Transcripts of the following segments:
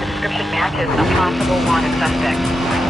the description matches a possible wanted suspect.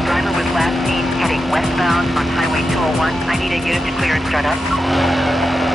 Driver was last seen heading westbound on Highway 201. I need a unit to clear and start up.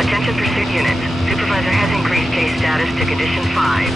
Attention pursuit units. Supervisor has increased case status to condition 5.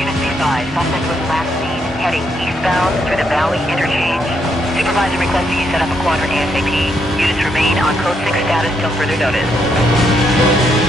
Unit be advised, suspect last seen heading eastbound through the Valley Interchange. Supervisor requesting you set up a quadrant ASAP. Units remain on code 6 status till further notice.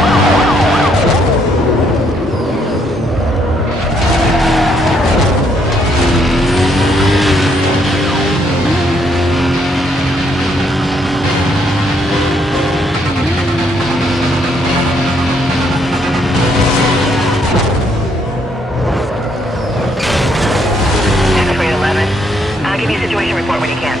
Situation report when you can.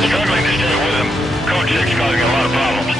Struggling to stay with him. Code 6 causing a lot of problems.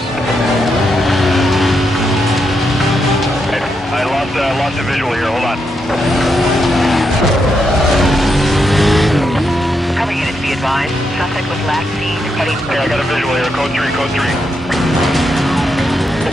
I lost, uh, lost a visual here. Hold on. Cover units be advised. Suspect was last seen heading... Yeah, I got a visual here. Code 3, code 3.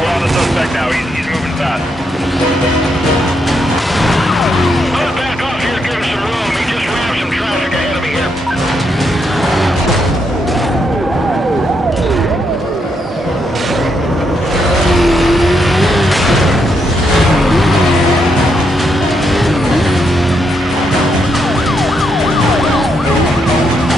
We're on the suspect now. He's, he's moving fast.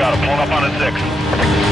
Got him. Pulling up on a 6.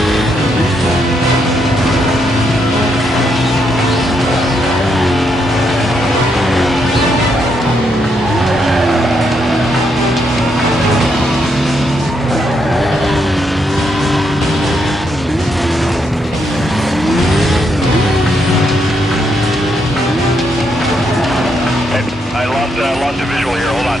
I lost, uh, lost a visual here. Hold on.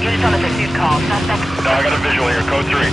Units on the pursuit call. Suspect... No, I got a visual here. Code 3.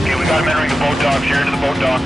Okay, we got him entering the boat dock. Here into the boat dock.